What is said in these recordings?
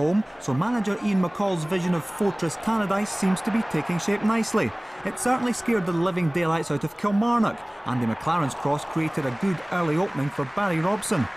home, so manager Ian McCall's vision of Fortress Tannadice seems to be taking shape nicely. It certainly scared the living daylights out of Kilmarnock. Andy McLaren's cross created a good early opening for Barry Robson.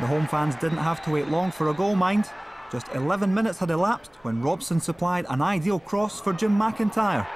The home fans didn't have to wait long for a goal, mind. Just 11 minutes had elapsed when Robson supplied an ideal cross for Jim McIntyre.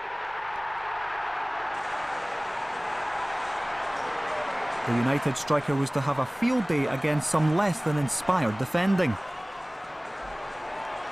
The United striker was to have a field day against some less than inspired defending.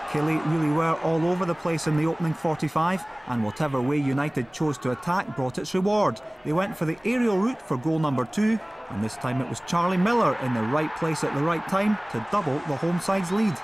Killie really were all over the place in the opening 45, and whatever way United chose to attack brought its reward. They went for the aerial route for goal number two, and this time it was Charlie Miller in the right place at the right time to double the home side's lead.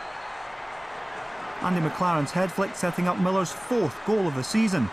Andy McLaren's head flick setting up Miller's fourth goal of the season.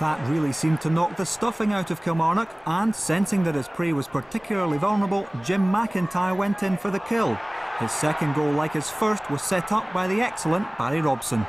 That really seemed to knock the stuffing out of Kilmarnock, and sensing that his prey was particularly vulnerable, Jim McIntyre went in for the kill. His second goal, like his first, was set up by the excellent Barry Robson.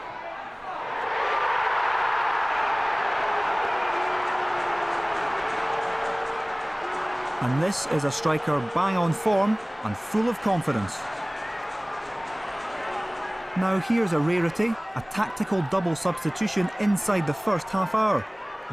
And this is a striker bang on form and full of confidence. Now here's a rarity, a tactical double substitution inside the first half hour.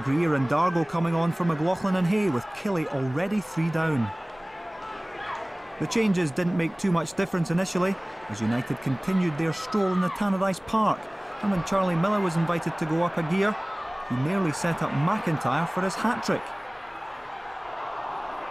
Greer and Dargo coming on for McLaughlin and Hay with Killie already three down. The changes didn't make too much difference initially as United continued their stroll in the Tannadice Park and when Charlie Miller was invited to go up a gear he nearly set up McIntyre for his hat-trick.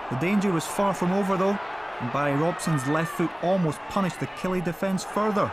The danger was far from over though and Barry Robson's left foot almost punished the Killie defence further.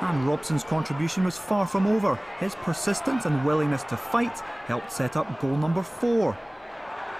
And Robson's contribution was far from over. His persistence and willingness to fight helped set up goal number four.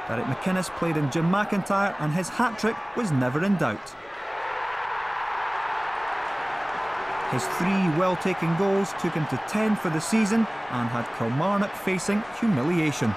Derek McInnes played in Jim McIntyre and his hat-trick was never in doubt. His three well-taken goals took him to 10 for the season and had Kilmarnock facing humiliation.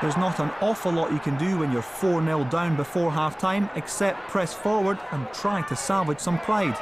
There's not an awful lot you can do when you're 4-0 down before half-time except press forward and try to salvage some pride.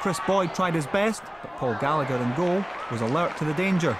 Kris Boyd tried his best, but Paul Gallacher in goal was alert to the danger.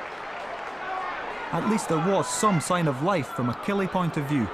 At least there was some sign of life from a Killie point of view.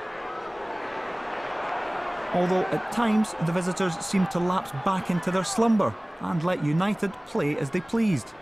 Although at times the visitors seemed to lapse back into their slumber and let United play as they pleased.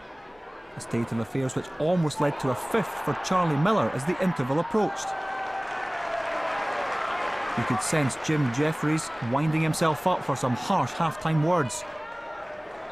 A state of affairs which almost led to a fifth for Charlie Miller as the interval approached. You could sense Jim Jeffries winding himself up for some harsh half-time words.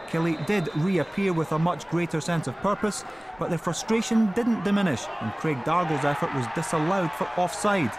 Killie did reappear with a much greater sense of purpose, but their frustration didn't diminish and Craig Dargo's effort was disallowed for offside.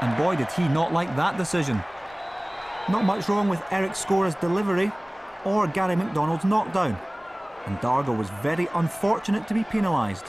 And boy did he not like that decision. Not much wrong with Eric Skora's delivery or Gary McDonald's knockdown, and Dargall was very unfortunate to be penalised.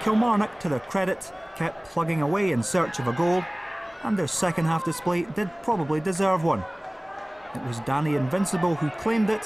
Kilmarnock, to their credit, kept plugging away in search of a goal, and their second half display did probably deserve one. It was Danny Invincible who claimed it,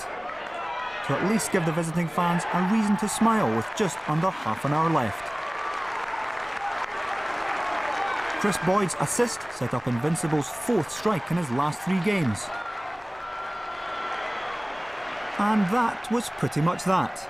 to at least give the visiting fans a reason to smile with just under half an hour left. Kris Boyd's assist set up Invincible's fourth strike in his last three games. And that was pretty much that.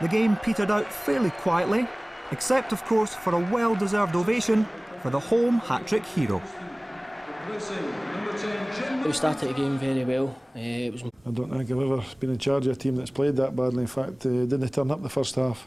The game petered out fairly quietly, except of course for a well-deserved ovation for the home hat-trick hero. We started the game very well. Uh, it was I don't think I've ever been in charge of a team that's played that badly. In fact, uh, didn't turn up the first half.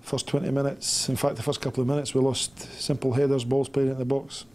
First 20 minutes, in fact the first couple of minutes we lost simple headers, balls played in the box.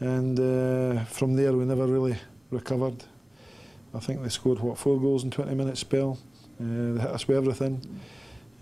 And uh, from there we never really recovered. I think they scored, what, four goals in 20 minutes spell. Uh, they hit us with everything.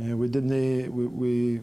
Uh, we didn't. Uh, we, we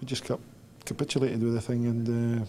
we just kept capitulated with the thing, and uh,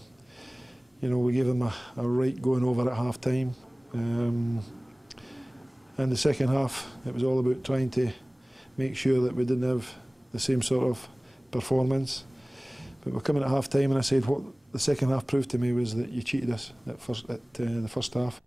you know we gave them a, a right going over at half time. Um, and the second half, it was all about trying to make sure that we didn't have the same sort of performance. But we're coming at half time, and I said what the second half proved to me was that you cheated us at, first, at uh, the first half.